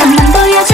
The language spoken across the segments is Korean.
I remember your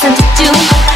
시선 집중.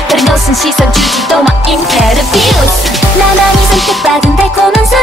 다른 것은 시선 주지도 마 임페르비우스 나만이 선택받은 달콤한 사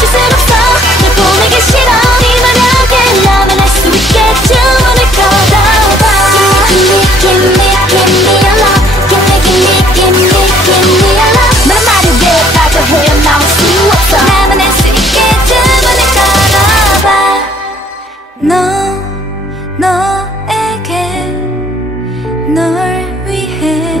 널 위해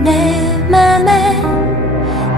내 맘에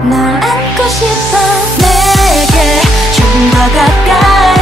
널 안고 싶어. 내게 좀 더 가까이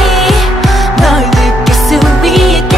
널 느낄 수 있게.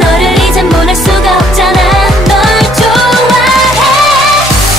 너를 이젠 보낼 수가 없잖아. 널 좋아해.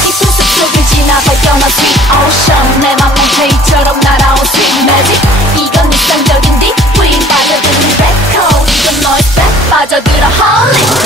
깊은 숲속을 지나 발견한 Sweet Ocean 내 맘은 페이처럼 날아온 Sweet Magic 이건 일상적인 디 우린 빠져드는 레코 이건 너의 백 빠져들어 Holy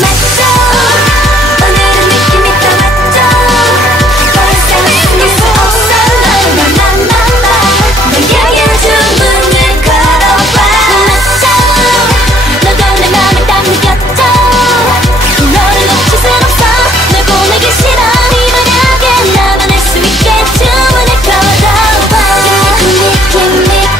Let's go.